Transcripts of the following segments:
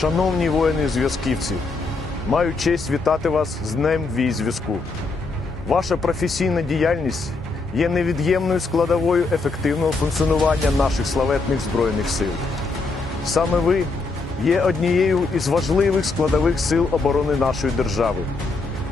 Шановні воїни-зв'язківці, маю честь вітати вас з Днем вій зв'язку. Ваша професійна діяльність є невід'ємною складовою ефективного функціонування наших славетних збройних сил. Саме ви є однією із важливих складових сил оборони нашої держави,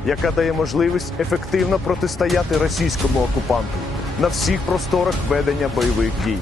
яка дає можливість ефективно протистояти російському окупанту на всіх просторах ведення бойових дій.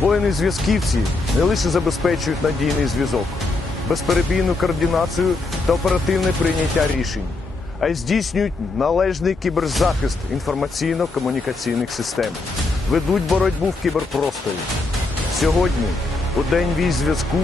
Воїни-зв'язківці не лише забезпечують надійний зв'язок, безперебійну координацію та оперативне прийняття рішень, а й здійснюють належний кіберзахист інформаційно-комунікаційних систем, ведуть боротьбу в кіберпросторі. Сьогодні, у День вій зв'язку,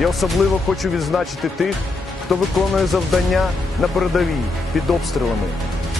я особливо хочу відзначити тих, хто виконує завдання на передовій під обстрілами.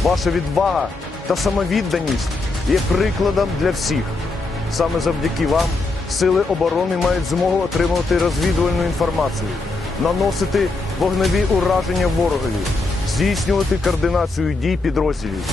Ваша відвага та самовідданість є прикладом для всіх. Саме завдяки вам сили оборони мають змогу отримувати розвідувальну інформацію, наносити вогневі ураження ворогові, здійснювати координацію дій підрозділів.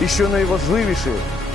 І що найважливіше,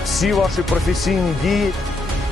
всі ваші професійні дії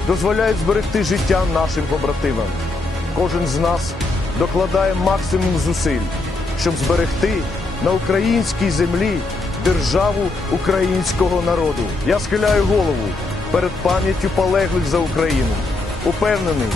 дозволяють зберегти життя нашим побратимам. Кожен з нас докладає максимум зусиль, щоб зберегти на українській землі державу українського народу. Я схиляю голову перед пам'яттю полеглих за Україну. Упевнений,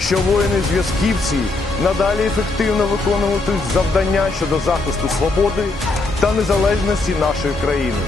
що воїни-зв'язківці надалі ефективно виконуватимуть завдання щодо захисту свободи та незалежності нашої країни.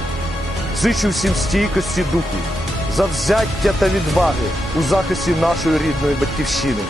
Зичу всім стійкості духу, завзяття та відваги у захисті нашої рідної батьківщини.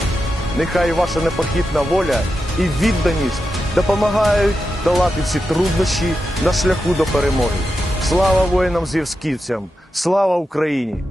Нехай ваша непохитна воля і відданість допомагають долати всі труднощі на шляху до перемоги. Слава воїнам зв'язківцям! Слава Україні!